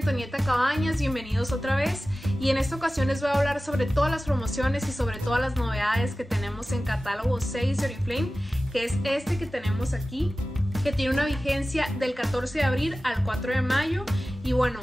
Antonieta Cabañas, bienvenidos otra vez y en esta ocasión les voy a hablar sobre todas las promociones y sobre todas las novedades que tenemos en catálogo 6 de Oriflame, que es este que tenemos aquí, que tiene una vigencia del 14 de abril al 4 de mayo y bueno,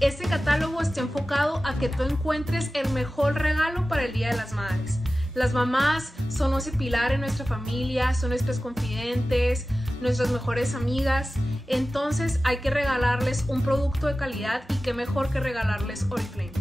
este catálogo está enfocado a que tú encuentres el mejor regalo para el Día de las Madres. Las mamás son ese pilar en nuestra familia, son nuestras confidentes, nuestras mejores amigas. Entonces hay que regalarles un producto de calidad y qué mejor que regalarles Oriflame.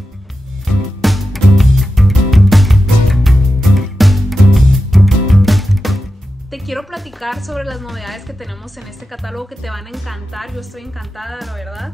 Te quiero platicar sobre las novedades que tenemos en este catálogo que te van a encantar. Yo estoy encantada, la verdad.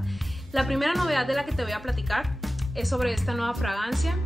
La primera novedad de la que te voy a platicar es sobre esta nueva fragancia,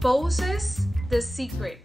Poses The Secret.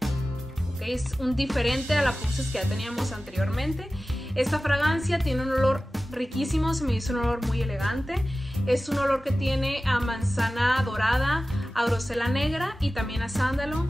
¿Okay? Es un diferente a la Poses que ya teníamos anteriormente. Esta fragancia tiene un olor riquísimo, se me hizo un olor muy elegante. Es un olor que tiene a manzana dorada, a grosela negra y también a sándalo.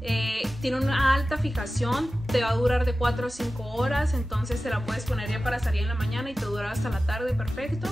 Eh, tiene una alta fijación, te va a durar de 4 a 5 horas, entonces te la puedes poner ya para salir en la mañana y te dura hasta la tarde, perfecto.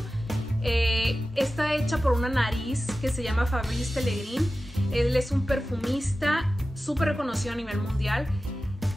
Eh, está hecha por una nariz que se llama Fabrice Pellegrin. Él es un perfumista súper reconocido a nivel mundial.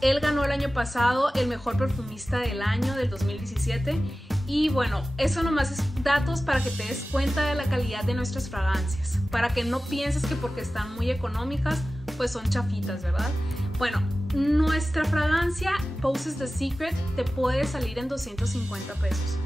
Él ganó el año pasado el mejor perfumista del año del 2017. Y bueno, eso nomás es datos para que te des cuenta de la calidad de nuestras fragancias. Para que no pienses que porque están muy económicas, pues son chafitas, ¿verdad? Bueno, nuestra fragancia Poses the Secret te puede salir en 250 pesos.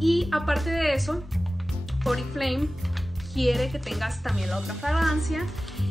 Y aparte de eso, Oriflame quiere que tengas también la otra fragancia.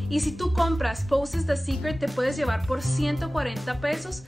Y si tú compras Poses The Secret, te puedes llevar por 140 pesos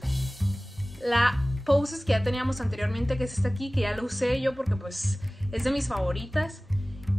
la Poses que ya teníamos anteriormente, que es esta aquí, que ya la usé yo porque pues es de mis favoritas.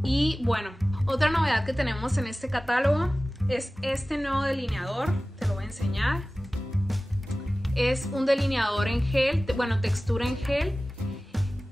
Y bueno, otra novedad que tenemos en este catálogo es este nuevo delineador, te lo voy a enseñar. Es un delineador en gel, bueno, textura en gel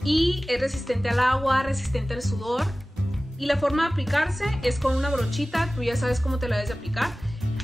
y es resistente al agua, resistente al sudor. Y la forma de aplicarse es con una brochita, tú ya sabes cómo te la debes de aplicar.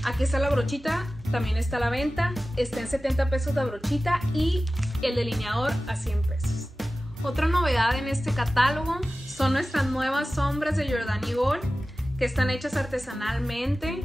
Aquí está la brochita, también está la venta, está en 70 pesos la brochita y el delineador a 100 pesos. Otra novedad en este catálogo son nuestras nuevas sombras de Jordani Gold que están hechas artesanalmente.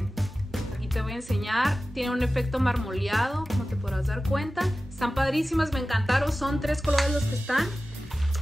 Aquí te voy a enseñar, tiene un efecto marmoleado, como te podrás dar cuenta. Están padrísimas, me encantaron, son tres colores los que están.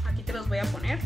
Aquí te los voy a poner.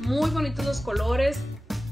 Muy bonitos los colores,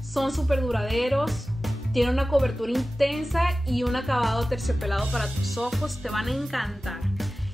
son súper duraderos, tienen una cobertura intensa y un acabado terciopelado para tus ojos, te van a encantar.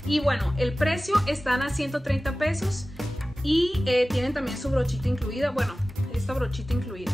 Y bueno, el precio están a 130 pesos y eh, tienen también su brochita incluida, bueno, esta brochita incluida.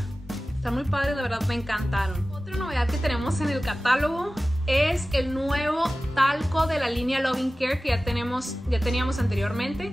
Están muy padres, la verdad me encantaron. Otra novedad que tenemos en el catálogo es el nuevo talco de la línea Loving Care que ya, tenemos, ya teníamos anteriormente.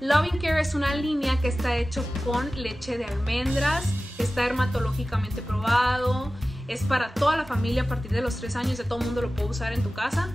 Loving Care es una línea que está hecho con leche de almendras, está dermatológicamente probado, es para toda la familia a partir de los 3 años, de todo el mundo lo puede usar en tu casa.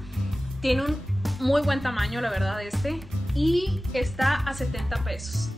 Tiene un muy buen tamaño, la verdad, este, y está a 70 pesos.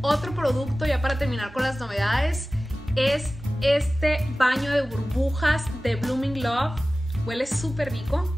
Otro producto, ya para terminar con las novedades, es este baño de burbujas de Blooming Love. Huele súper rico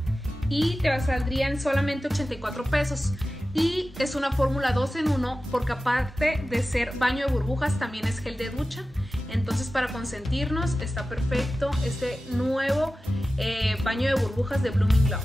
y te saldría en solamente 84 pesos y es una fórmula 2 en 1 porque aparte de ser baño de burbujas también es gel de ducha. Entonces para consentirnos está perfecto este nuevo eh, baño de burbujas de Blooming Love.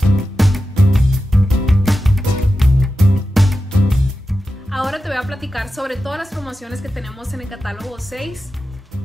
Ahora te voy a platicar sobre todas las promociones que tenemos en el catálogo 6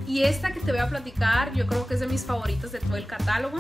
y esta que te voy a platicar yo creo que es de mis favoritas de todo el catálogo.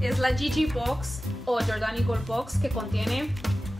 Es la Gigi Box o Jordani Gold Box que contiene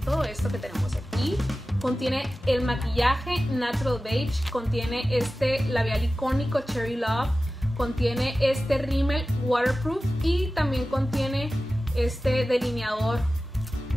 todo esto que tenemos aquí. Contiene el maquillaje Natural Beige, contiene este labial icónico Cherry Love, contiene este rímel Waterproof y también contiene este delineador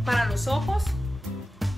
para los ojos.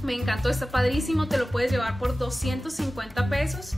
Me encantó, está padrísimo, te lo puedes llevar por 250 pesos.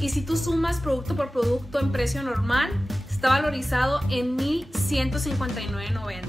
Y si tú sumas producto por producto en precio normal, está valorizado en 1159.90.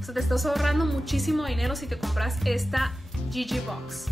O sea, te estás ahorrando muchísimo dinero si te compras esta Gigi Box.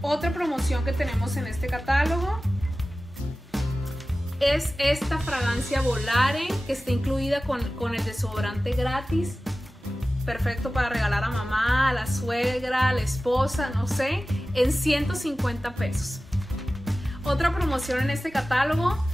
Otra promoción que tenemos en este catálogo es esta fragancia Volare que está incluida con, con el desodorante gratis. Perfecto para regalar a mamá, a la suegra, a la esposa, no sé, en 150 pesos. Otra promoción en este catálogo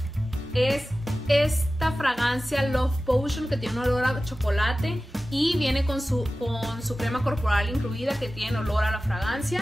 es esta fragancia Love Potion que tiene un olor a chocolate y viene con su, con su crema corporal incluida que tiene olor a la fragancia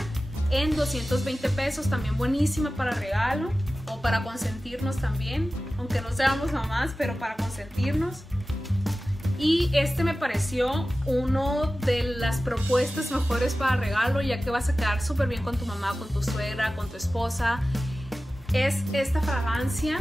en 220 pesos, también buenísima para regalo o para consentirnos también, aunque no seamos mamás, pero para consentirnos. Y este me pareció uno de las propuestas mejores para regalo, ya que vas a quedar súper bien con tu mamá, con tu suegra, con tu esposa. Es esta fragancia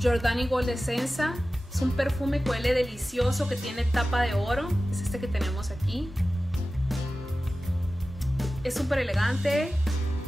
Giordani Gold Essenza. Es un perfume que huele delicioso que tiene tapa de oro. Es este que tenemos aquí. Es súper elegante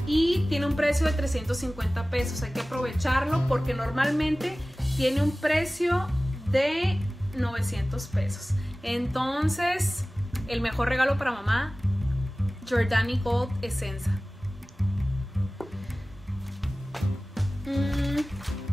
y tiene un precio de 350 pesos. Hay que aprovecharlo porque normalmente tiene un precio de 900 pesos. Entonces, el mejor regalo para mamá, Giordani Gold Essenza. Mm,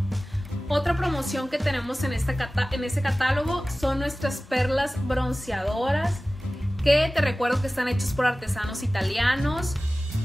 otra promoción que tenemos en, en este catálogo son nuestras perlas bronceadoras que te recuerdo que están hechas por artesanos italianos,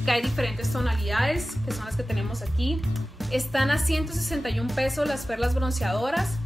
que hay diferentes tonalidades, que son las que tenemos aquí. Están a 161 pesos las perlas bronceadoras,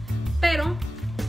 pero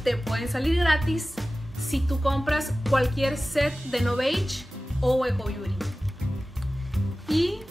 te pueden salir gratis si tú compras cualquier set de Novage o Eco Beauty. Y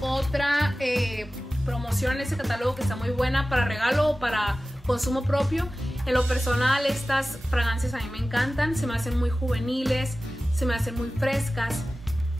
otra eh, promoción en ese catálogo que está muy buena para regalo o para consumo propio. En lo personal, estas fragancias a mí me encantan, se me hacen muy juveniles, se me hacen muy frescas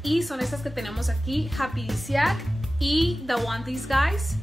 y son estas que tenemos aquí, Happy Disiac y The One These Guys.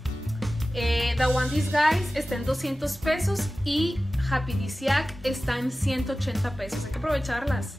Eh, The One These Guys está en 200 pesos y Happy Disiac está en 180 pesos, hay que aprovecharlas.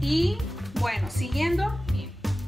Y bueno, siguiendo,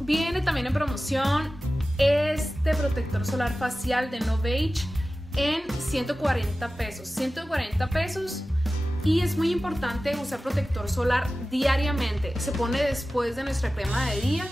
viene también en promoción este protector solar facial de Novage en 140 pesos. 140 pesos y es muy importante usar protector solar diariamente. Se pone después de nuestra crema de día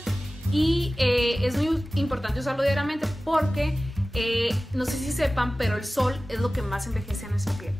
y eh, es muy importante usarlo diariamente porque eh, no sé si sepan, pero el sol es lo que más envejece a nuestra piel.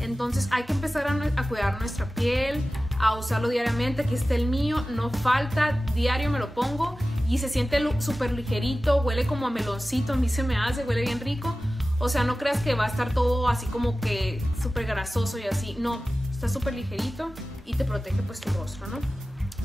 Entonces hay que empezar a, a cuidar nuestra piel, a usarlo diariamente. Aquí está el mío, no falta, diario me lo pongo y se siente súper ligerito, huele como a meloncito, a mí se me hace, huele bien rico. O sea, no creas que va a estar todo así como que súper grasoso y así. No, está súper ligerito y te protege pues tu rostro, ¿no?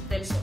Del sol.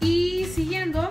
Y siguiendo,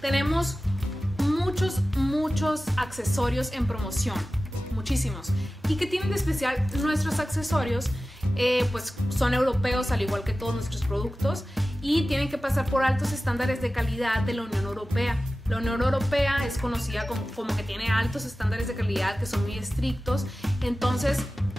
tenemos muchos, muchos accesorios en promoción. Muchísimos. ¿Y qué tienen de especial nuestros accesorios? Eh, pues son europeos al igual que todos nuestros productos y tienen que pasar por altos estándares de calidad de la Unión Europea. La Unión Europea es conocida como, que tiene altos estándares de calidad que son muy estrictos, entonces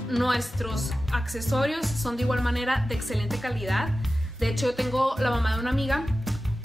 nuestros accesorios son de igual manera de excelente calidad. De hecho, yo tengo la mamá de una amiga,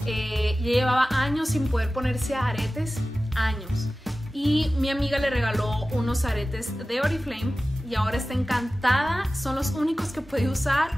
eh, llevaba años sin poder ponerse aretes, años. Y mi amiga le regaló unos aretes de Oriflame y ahora está encantada. Son los únicos que puede usar.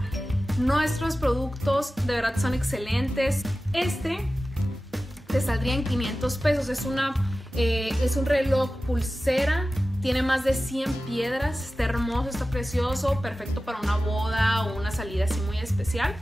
Nuestros productos de verdad son excelentes. Este te saldría en 500 pesos. Es, una, eh, es un reloj pulsera. Tiene más de 100 piedras. Está hermoso, está precioso. Perfecto para una boda o una salida así muy especial.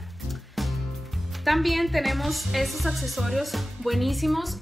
También tenemos estos accesorios buenísimos.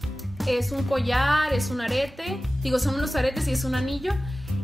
Es un collar, es un arete. Digo, son unos aretes y es un anillo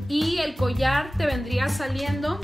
y el collar te vendría saliendo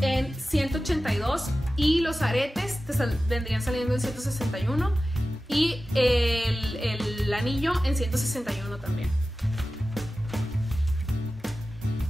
en 182 y los aretes te vendrían saliendo en 161 y el, el anillo en 161 también.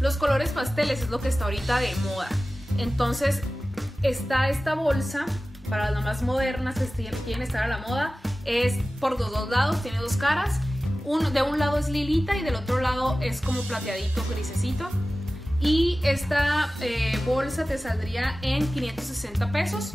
Los colores pasteles es lo que está ahorita de moda. Entonces está esta bolsa para las más modernas que quieren estar a la moda. Es por los dos lados, tiene dos caras de un lado es lilita y del otro lado es como plateadito, grisecito. Y esta eh, bolsa te saldría en 560 pesos.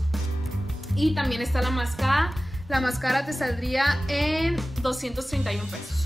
Y también está la máscara. La máscara te saldría en 231 pesos.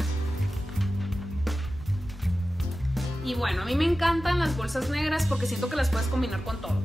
Y bueno, a mí me encantan las bolsas negras porque siento que las puedes combinar con todo.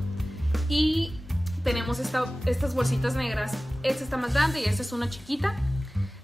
Y tenemos estas bolsitas negras. Esta está más grande y esta es una chiquita.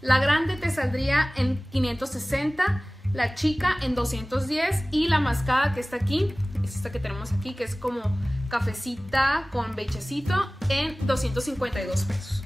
La grande te saldría en 560, la chica en 210 y la mascada que está aquí, es esta que tenemos aquí, que es como cafecita con bechecito, en 252 pesos.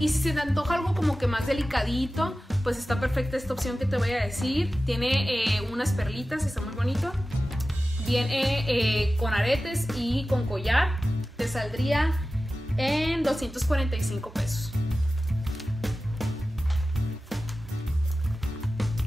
Y si se te antoja algo como que más delicadito, pues está perfecta esta opción que te voy a decir. Tiene eh, unas perlitas, está muy bonito. Viene eh, con aretes y con collar. Te saldría en 245 pesos.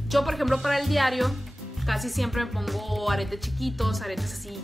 Yo, por ejemplo, para el diario, casi siempre me pongo aretes chiquitos, aretes así.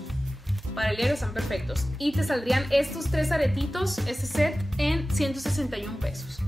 Para el diario están perfectos. Y te saldrían estos tres aretitos, este set, en 161 pesos.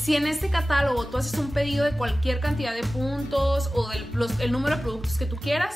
Si en este catálogo tú haces un pedido de cualquier cantidad de puntos o del el número de productos que tú quieras,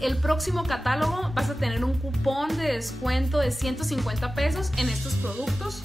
el próximo catálogo vas a tener un cupón de descuento de 150 pesos en estos productos.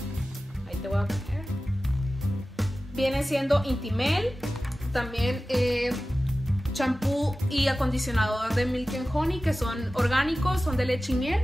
Ahí te voy a poner. Viene siendo Intimel, también eh, champú y acondicionador de Milk and Honey, que son orgánicos, son de leche y miel.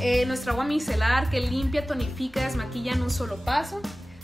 Eh, nuestra agua micelar que limpia, tonifica desmaquilla en un solo paso.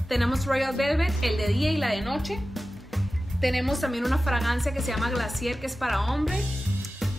Tenemos Royal Velvet, el de día y la de noche. Tenemos también una fragancia que se llama Glacier, que es para hombre.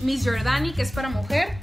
Miss Giordani, que es para mujer.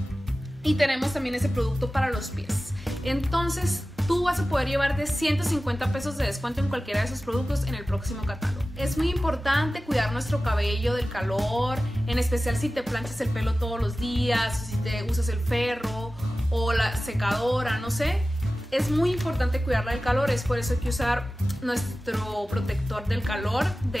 Y tenemos también ese producto para los pies. Entonces, tú vas a poder llevarte 150 pesos de descuento en cualquiera de esos productos en el próximo catálogo. Es muy importante cuidar nuestro cabello del calor, en especial si te planchas el pelo todos los días, si te usas el ferro o la secadora, no sé. Es muy importante cuidarla del calor, es por eso que usar nuestro protector del calor de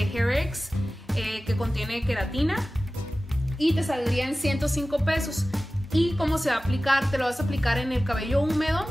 Hairex eh, que contiene queratina y te saldría en 105 pesos. ¿Y cómo se va a aplicar? Te lo vas a aplicar en el cabello húmedo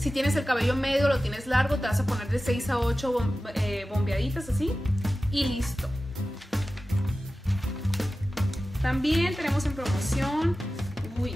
si tienes el cabello medio, lo tienes largo, te vas a poner de 6 a 8 eh, bombeaditas así y listo. También tenemos en promoción, uy,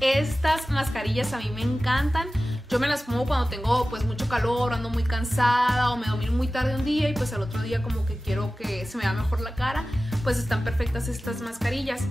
estas mascarillas a mí me encantan. Yo me las pongo cuando tengo pues mucho calor, ando muy cansada o me dormí muy tarde un día y pues al otro día como que quiero que se me vea mejor la cara, pues están perfectas estas mascarillas.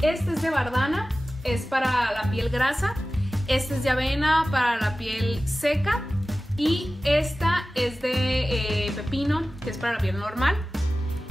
Este es de Bardana, es para la piel grasa este es de avena para la piel seca. Y esta es de eh, pepino, que es para la piel normal.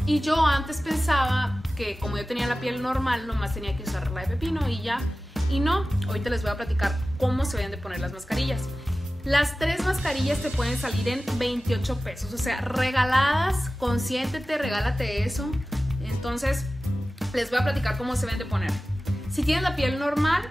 Y yo antes pensaba que como yo tenía la piel normal, nomás tenía que usar la de pepino y ya. Y no, ahorita les voy a platicar cómo se deben de poner las mascarillas. Las tres mascarillas te pueden salir en 28 pesos, o sea, regaladas, consiéntete, regálate eso. Entonces, les voy a platicar cómo se deben de poner. Si tienes la piel normal,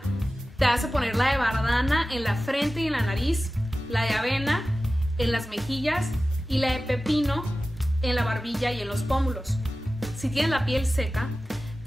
te vas a poner la de bardana en la frente y en la nariz, la de avena en las mejillas y la de pepino en la barbilla y en los pómulos. Si tienes la piel seca,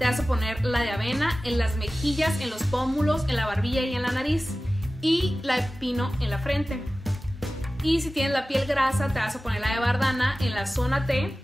te vas a poner la de avena en las mejillas, en los pómulos, en la barbilla y en la nariz y la de pepino en la frente. Y si tienes la piel grasa, te vas a poner la de bardana en la zona T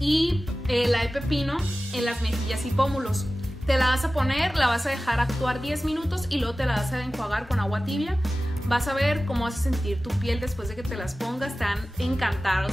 y eh, la de pepino en las mejillas y pómulos. Te la vas a poner, la vas a dejar actuar 10 minutos y luego te la vas a enjuagar con agua tibia. Vas a ver cómo vas sentir tu piel después de que te las pongas. Te van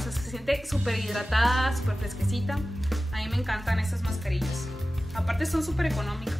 se siente súper hidratada, súper fresquecita. A mí me encantan estas mascarillas. Aparte son súper económicas.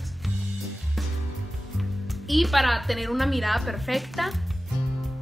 Y para tener una mirada perfecta,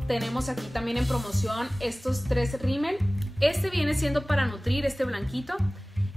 tenemos aquí también en promoción estos tres rímel. Este viene siendo para nutrir, este blanquito.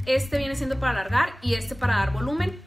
Este viene siendo para alargar y este para dar volumen.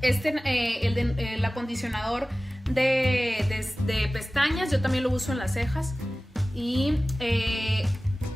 Este, eh, el, acondicionador de, pestañas, yo también lo uso en las cejas. Y eh,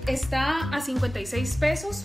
está a 56 pesos.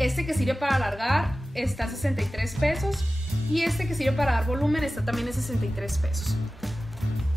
Este que sirve para alargar está a 63 pesos. Y este que sirve para dar volumen está también a 63 pesos.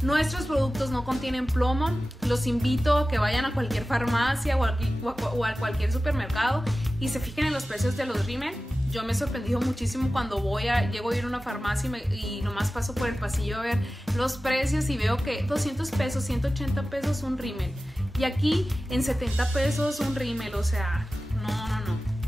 Nuestros productos no contienen plomo. Los invito a que vayan a cualquier farmacia o a, cualquier supermercado y se fijen en los precios de los rímel yo me he sorprendido muchísimo cuando voy a, llego a ir a una farmacia y, nomás paso por el pasillo a ver los precios y veo que 200 pesos, 180 pesos un rímel. Y aquí en 70 pesos un rímel, o sea, no.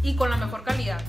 Y con la mejor calidad.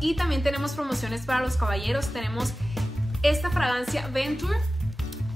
Y también tenemos promociones para los caballeros. Tenemos esta fragancia Venture,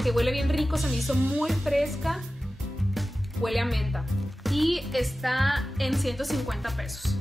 que huele bien rico, se me hizo muy fresca. Huele a menta. Y está en 150 pesos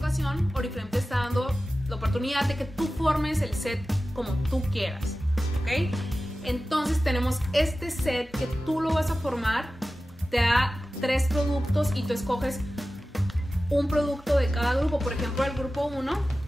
ocasión, Oriflame te está dando la oportunidad de que tú formes el set como tú quieras, ¿ok? Entonces tenemos este set que tú lo vas a formar, te da tres productos y tú escoges un producto de cada grupo, por ejemplo el grupo 1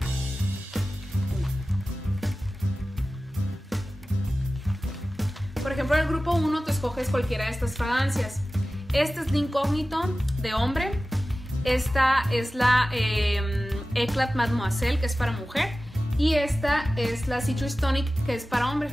Por ejemplo, el grupo 1 tú escoges cualquiera de estas fragancias. Este es la incógnito de hombre. Esta es la eh, Eclat Mademoiselle, que es para mujer. Y esta es la Citrus Tonic, que es para hombre.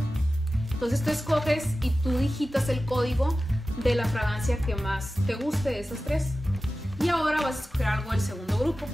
Entonces tú escoges y tú digitas el código de la fragancia que más te guste de esas tres. Y ahora vas a escoger algo del segundo grupo.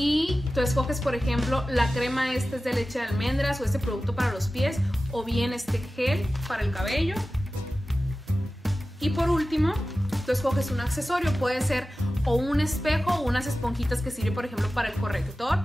y tú escoges, por ejemplo, la crema es de leche de almendras o este producto para los pies o bien este gel para el cabello. Y por último, tú escoges un accesorio, puede ser o un espejo o unas esponjitas que sirve, por ejemplo, para el corrector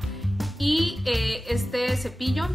y eh, este cepillo.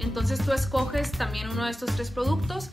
Entonces tú escoges también uno de estos tres productos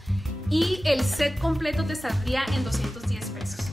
y el set completo te saldría en 210 pesos.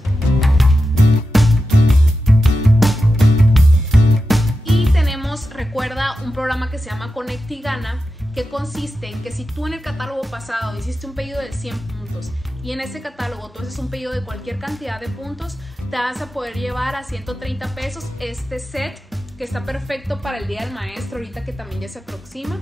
recuerda un programa que se llama Conecta y Gana, que consiste en que si tú en el catálogo pasado hiciste un pedido de 100 puntos y en ese catálogo tú haces un pedido de cualquier cantidad de puntos, te vas a poder llevar a 130 pesos este set que está perfecto para el Día del Maestro, ahorita que también ya se aproxima,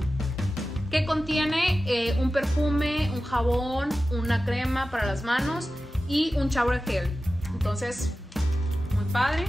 que contiene eh, un perfume, un jabón, una crema para las manos y un shower gel. Entonces, muy padre.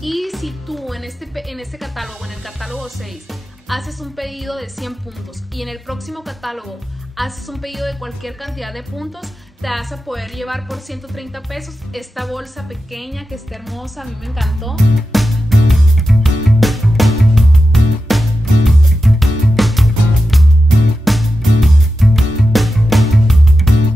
Y si tú en este, en este catálogo, en el catálogo 6, haces un pedido de 100 puntos y en el próximo catálogo haces un pedido de cualquier cantidad de puntos, te vas a poder llevar por 130 pesos esta bolsa pequeña que está hermosa, a mí me encantó.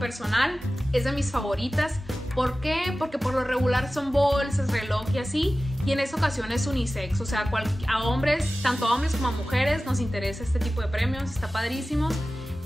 Personal es de mis favoritas. ¿Por qué? Porque por lo regular son bolsas, reloj y así. Y en esa ocasión es unisex. O sea, a hombres, tanto a hombres como a mujeres nos interesa este tipo de premios. Está padrísimo.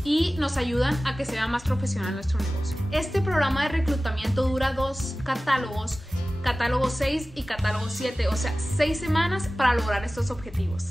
Y nos ayudan a que sea más profesional nuestro negocio. Este programa de reclutamiento dura dos catálogos. Catálogo 6 y catálogo 7. O sea, 6 semanas para lograr estos objetivos.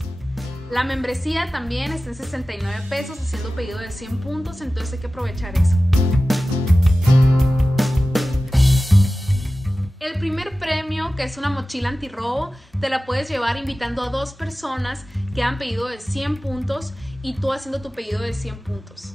La membresía también está en 69 pesos haciendo pedido de 100 puntos, entonces hay que aprovechar eso. El primer premio, que es una mochila antirrobo, te la puedes llevar invitando a dos personas que han pedido de 100 puntos y tú haciendo tu pedido de 100 puntos.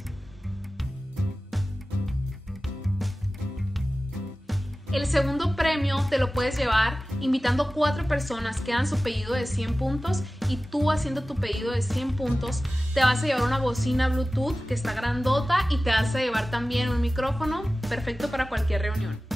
El segundo premio te lo puedes llevar invitando cuatro personas que hagan su pedido de 100 puntos y tú haciendo tu pedido de 100 puntos te vas a llevar una bocina Bluetooth que está grandota y te vas a llevar también un micrófono perfecto para cualquier reunión.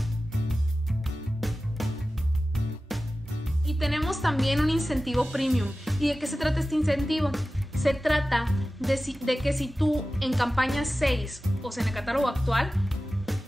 Y tenemos también un incentivo premium. ¿Y de qué se trata este incentivo? Se trata de, que si tú en campaña 6, o sea en el catálogo actual,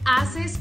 haces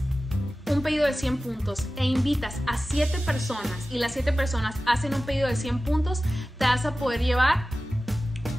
un pedido de 100 puntos e invitas a 7 personas y las 7 personas hacen un pedido de 100 puntos, te vas a poder llevar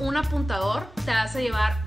un apuntador, te vas a llevar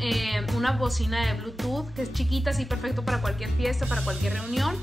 eh, una bocina de Bluetooth que es chiquita, así perfecto para cualquier fiesta, para cualquier reunión.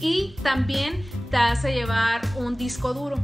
Y también te a llevar un disco duro.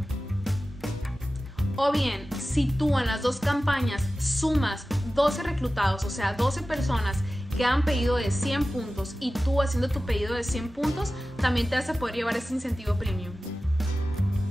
O bien, si tú en las dos campañas sumas 12 reclutados, o sea, 12 personas que han pedido de 100 puntos y tú haciendo tu pedido de 100 puntos, también te vas a poder llevar ese incentivo premium.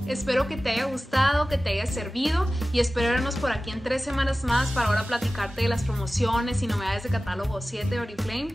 Espero que te haya gustado, que te haya servido y espero vernos por aquí en tres semanas más para ahora platicarte de las promociones y novedades de catálogo 7 de Oriflame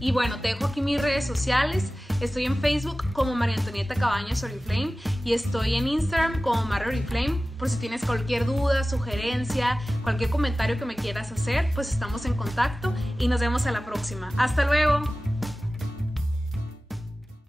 y bueno, te dejo aquí mis redes sociales. Estoy en Facebook como María Antonieta Cabañas Oriflame y estoy en Instagram como Mario Oriflame. Por si tienes cualquier duda, sugerencia, cualquier comentario que me quieras hacer, pues estamos en contacto y nos vemos a la próxima. Hasta luego.